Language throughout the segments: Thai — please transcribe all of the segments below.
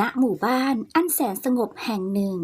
ณหมู่บ้านอันแสนสงบแห่งหนึ่ง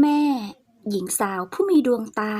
แม่ หญิงสาวผู้มีดวงตา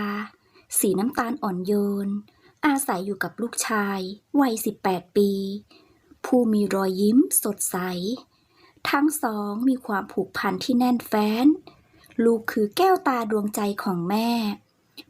สีน้ำตาลอ่อนโยน อาศัยอยู่กับลูกชาย วัย 18 ปี ผู้มีรอยยิ้มสดใส ทั้งสองมีความผูกพันที่แน่นแฟ้น ลูกคือแก้วตาดวงใจของแม่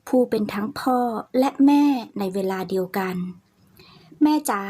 ผู้เป็นทั้งพ่อและแม่ในเวลาเดียวกัน แม่จ๋า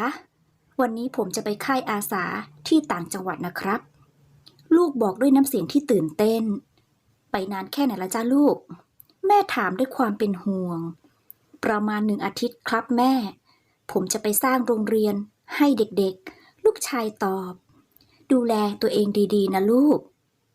วันนี้ผมจะไปค่ายอาสาที่ต่างจังหวัดนะครับ ลูกบอกด้วยน้ำเสียงที่ตื่นเต้น ไปนานแค่ไหนละจ้าลูก แม่ถามด้วยความเป็นห่วง ประมาณหนึ่งอาทิตย์ครับแม่ ผมจะไปสร้างโรงเรียนให้เด็กๆ ลูกชายตอบ ดูแลตัวเองดีๆ นะลูก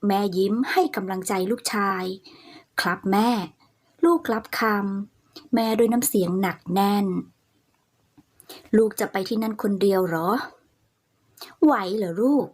แม่ยิ้มให้กำลังใจลูกชาย ครับแม่ ลูกรับคำแม่ด้วยน้ำเสียงหนักแน่น ลูกจะไปที่นั่นคนเดียวหรอ ไหวเหรอลูก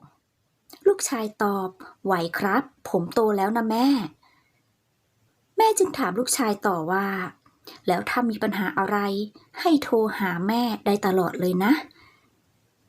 ลูกชายตอบ ไหวครับ ผมโตแล้วนะแม่ แม่จึงถามลูกชายต่อว่า แล้วถ้ามีปัญหาอะไร ให้โทรหาแม่ได้ตลอดเลยนะ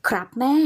ครับแม่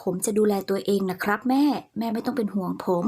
ผมจะดูแลตัวเองนะครับแม่ แม่ไม่ต้องเป็นห่วงผม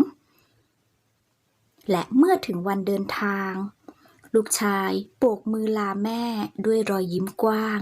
และเมื่อถึงวันเดินทาง ลูกชายโบกมือลาแม่ด้วยรอยยิ้มกว้าง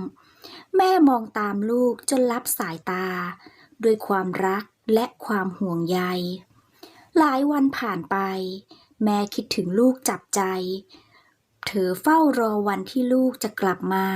แม่มองตามลูกจนลับสายตา ด้วยความรัก และความห่วงใย หลายวันผ่านไป แม่คิดถึงลูกจับใจ เธอเฝ้ารอวันที่ลูกจะกลับมา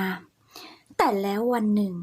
แต่แล้ววันหนึ่ง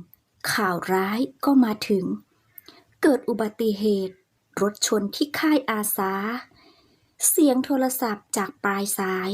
ข่าวร้ายก็มาถึง เกิดอุบัติเหตุ รถชนที่ค่ายอาสา เสียงโทรศัพท์จากปลายสาย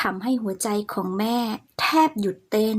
ทำให้หัวใจของแม่แทบหยุดเต้น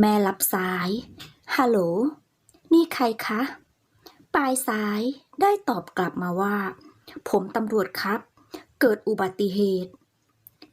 แม่รับสาย ฮัลโหล นี่ใครคะ ปลายสายได้ตอบกลับมาว่า ผมตำรวจครับ เกิดอุบัติเหตุ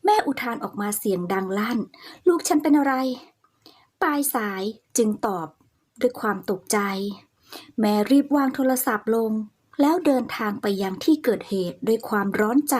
แม่อุทานออกมาเสียงดังลั่น ลูกฉันเป็นอะไร ปลายสายจึงตอบด้วยความตกใจ แม่รีบวางโทรศัพท์ลง แล้วเดินทางไปยังที่เกิดเหตุด้วยความร้อนใจ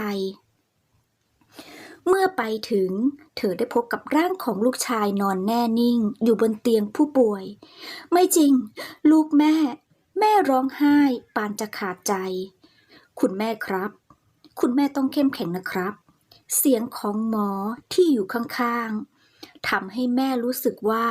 เมื่อไปถึง เธอได้พบกับร่างของลูกชายนอนแน่นิ่ง อยู่บนเตียงผู้ป่วย ไม่จริง ลูกแม่ แม่ร้องไห้ปานจะขาดใจ คุณแม่ครับ คุณแม่ต้องเข้มแข็งนะครับ เสียงของหมอที่อยู่ข้างๆทำให้แม่รู้สึกว่า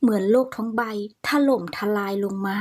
เหมือนโลกทั้งใบถล่มทลายลงมา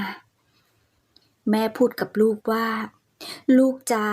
แม่พูดกับลูกว่า ลูกจ๋า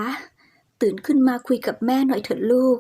ตื่นขึ้นมาคุยกับแม่หน่อยเถิดลูก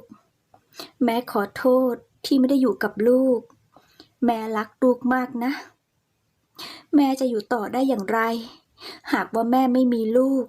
แม่ขอโทษที่ไม่ได้อยู่กับลูก แม่รักลูกมากนะ แม่จะอยู่ต่อได้อย่างไร หากว่าแม่ไม่มีลูก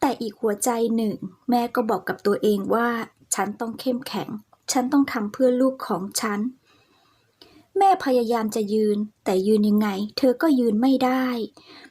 แต่อีกหัวใจหนึ่ง แม่ก็บอกกับตัวเองว่า ฉันต้องเข้มแข็ง ฉันต้องทำเพื่อลูกของฉัน แม่พยายามจะยืน แต่ยืนยังไง เธอก็ยืนไม่ได้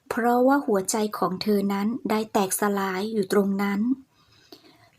เพราะว่าหัวใจของเธอนั้นได้แตกสลายอยู่ตรงนั้น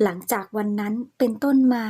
หลังจากวันนั้นเป็นต้นมา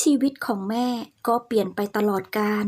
ชีวิตของแม่ก็เปลี่ยนไปตลอดกาล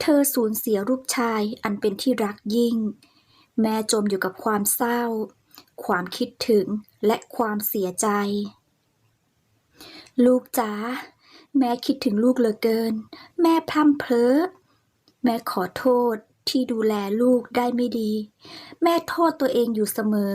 เธอสูญเสียลูกชายอันเป็นที่รักยิ่ง แม่จมอยู่กับความเศร้า ความคิดถึงและความเสียใจ ลูกจ๋าแม่คิดถึงลูกเหลือเกิน แม่พร่ำเพ้อแม่ขอโทษที่ดูแลลูกได้ไม่ดี แม่โทษตัวเองอยู่เสมอ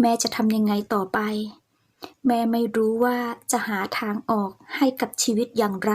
แม่จะทำยังไงต่อไป แม่ไม่รู้ว่าจะหาทางออกให้กับชีวิตอย่างไร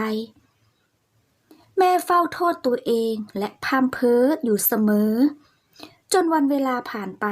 แม่เฝ้าโทษตัวเองและพร่ำเพ้ออยู่เสมอ จนวันเวลาผ่านไป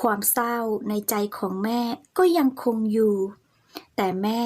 ความเศร้าในใจของแม่ก็ยังคงอยู่ แต่แม่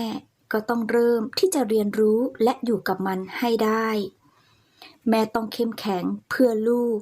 ก็ต้องเริ่มที่จะเรียนรู้และอยู่กับมันให้ได้ แม่ต้องเข้มแข็งเพื่อลูก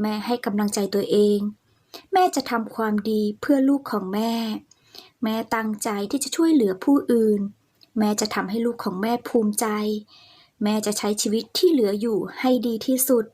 แม่ให้กำลังใจตัวเอง แม่จะทำความดีเพื่อลูกของแม่ แม่ตั้งใจที่จะช่วยเหลือผู้อื่น แม่จะทำให้ลูกของแม่ภูมิใจ แม่จะใช้ชีวิตที่เหลืออยู่ให้ดีที่สุด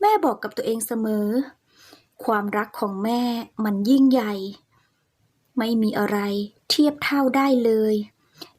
แม่บอกกับตัวเองเสมอ ความรักของแม่มันยิ่งใหญ่ ไม่มีอะไรเทียบเท่าได้เลย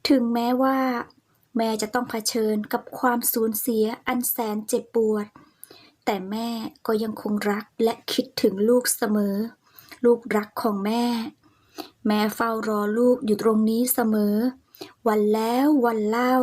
ถึงแม้ว่า แม่จะต้องเผชิญกับความสูญเสียอันแสนเจ็บปวด แต่แม่ก็ยังคงรักและคิดถึงลูกเสมอ ลูกรักของแม่ แม่เฝ้ารอลูกอยู่ตรงนี้เสมอ วันแล้ววันเล่า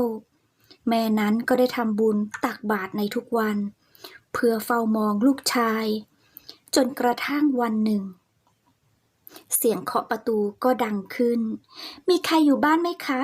แม่นั้นก็ได้ทำบุญตักบาตรในทุกวัน เพื่อเฝ้ามองลูกชาย จนกระทั่งวันหนึ่ง เสียงเคาะประตูก็ดังขึ้น มีใครอยู่บ้านไหมคะ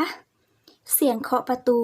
เสียงเคาะประตู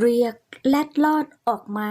เรียกแลดลอดออกมา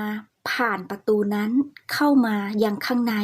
ผ่านประตูนั้นเข้ามายังข้างใน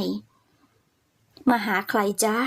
มาหาใครจ๊ะ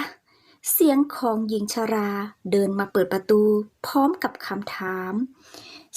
เสียงของหญิงชราเดินมาเปิดประตูพร้อมกับคำถาม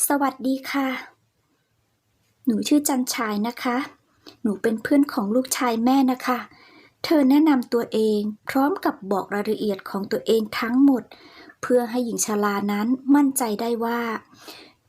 สวัสดีค่ะ หนูชื่อจันชายนะคะ หนูเป็นเพื่อนของลูกชายแม่นะคะ เธอแนะนำตัวเองพร้อมกับบอกรายละเอียดของตัวเองทั้งหมด เพื่อให้หญิงชรานั้นมั่นใจได้ว่า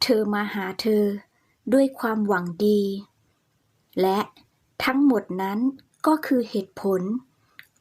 เธอมาหาเธอ ด้วยความหวังดี และทั้งหมดนั้นก็คือเหตุผล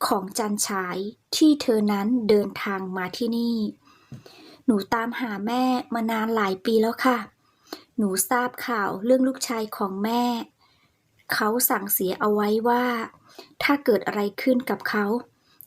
ของจันฉายที่เธอนั้นเดินทางมาที่นี่ หนูตามหาแม่มานานหลายปีแล้วค่ะ หนูทราบข่าวเรื่องลูกชายของแม่ เขาสั่งเสียเอาไว้ว่า ถ้าเกิดอะไรขึ้นกับเขา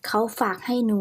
เขาฝากให้หนู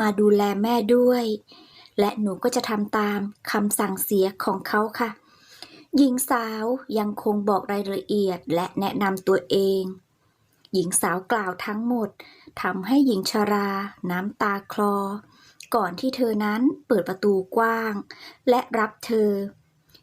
มาดูแลแม่ด้วย และหนูก็จะทำตามคำสั่งเสียของเขาค่ะ หญิงสาวยังคงบอกรายละเอียดและแนะนำตัวเอง หญิงสาวกล่าวทั้งหมดทำให้หญิงชรา น้ำตาคลอ ก่อนที่เธอนั้นเปิดประตูกว้าง และรับเธอ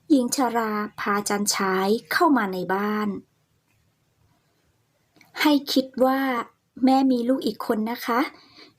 หญิงชราพาจันฉายเข้ามาในบ้าน ให้คิดว่าแม่มีลูกอีกคนนะคะ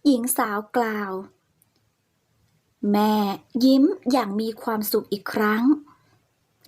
หญิงสาวกล่าว แม่ยิ้มอย่างมีความสุขอีกครั้ง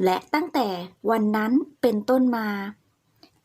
และตั้งแต่วันนั้นเป็นต้นมา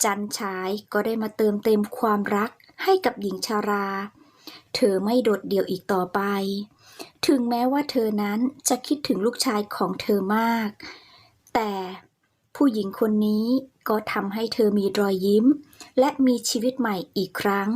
จันฉายก็ได้มาเติมเต็มความรักให้กับหญิงชารา เธอไม่โดดเดี่ยวอีกต่อไป ถึงแม้ว่าเธอนั้นจะคิดถึงลูกชายของเธอมาก แต่ผู้หญิงคนนี้ ก็ทำให้เธอมีรอยยิ้ม และมีชีวิตใหม่อีกครั้ง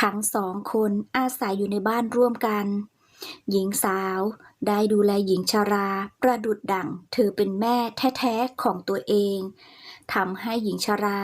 ทั้งสองคนอาศัยอยู่ในบ้านร่วมกัน หญิงสาวได้ดูแลหญิงชารา ประดุดดั่งเธอเป็นแม่แท้ๆของตัวเองทำให้หญิงชารา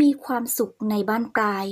มีความสุขในบ้านปลาย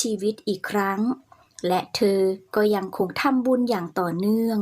ชีวิตอีกครั้ง และเธอก็ยังคงทำบุญอย่างต่อเนื่อง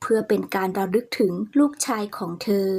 เพื่อเป็นการระลึกถึงลูกชายของเธอ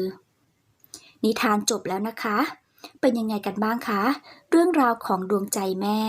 นิทานจบแล้วนะคะ เป็นยังไงกันบ้างคะ เรื่องราวของดวงใจแม่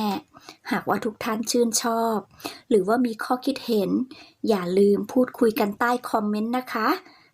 หากว่าทุกท่านชื่นชอบ หรือว่ามีข้อคิดเห็น อย่าลืมพูดคุยกันใต้คอมเมนต์นะคะ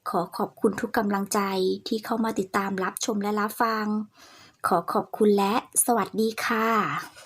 ขอขอบคุณทุกกำลังใจที่เข้ามาติดตามรับชมและรับฟัง ขอขอบคุณและสวัสดีค่ะ